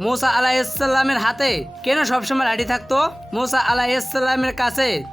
মুসা আলাইসাল্লামের হাতে কেন সবসময় লাঠি থাকতো? মুসা আলাইসাল্লামের কাছে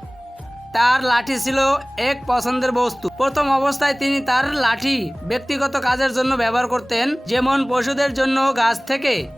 তার লাঠি ছিল এক পছন্দের বস্তু। প্রথম অবস্থায় তিনি তার লাঠি ব্যক্তিগত কাজের জন্য ব্যবহার করতেন, যেমন পশুদের জন্য গাছ থেকে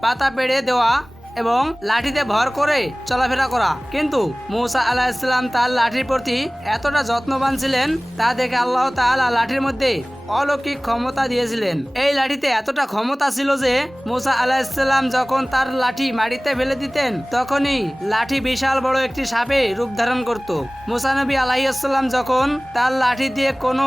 পাতা পেড়ে দেওয়া এবং লাঠিতে ভর করে চলাফেরা করা। কিন্তু মৌসা আলাহ ইসলাম তার লাঠির প্রতি এতটা যত্নবান ছিলেন, তা দেখে আল্লাহ তাআলা লাঠির মধ্যে অলৌকিক ক্ষমতা দিয়েছিলেন। এই লাঠিতে এতটা ক্ষমতা ছিল যে মুসা আলাহ ইসলাম যখন তার লাঠি মাটিতে ফেলে দিতেন, তখনই লাঠি বিশাল বড় একটি সাপে রূপ ধারণ করত। মুসা নবী আলাইসাল্লাম যখন তার লাঠি দিয়ে কোনো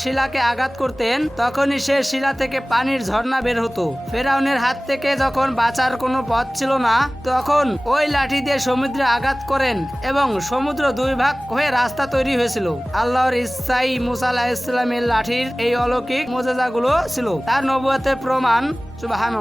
শিলাকে আঘাত করতেন, তখনই সে শিলা থেকে পানির ঝর্ণা বের হতো। ফেরাউনের হাত থেকে যখন বাঁচার কোনো পথ ছিল না, তখন ওই লাঠি দিয়ে সমুদ্রে আঘাত করেন এবং সমুদ্র দুই ভাগ হয়ে রাস্তা তৈরি হয়েছিল। আল্লাহর ইসাই মুসা আলাহ ইসলামের লাঠির এই অলৌকিক মোজাজাগুলো ছিল? তার নবুয়াতের প্রমাণ সুবাহান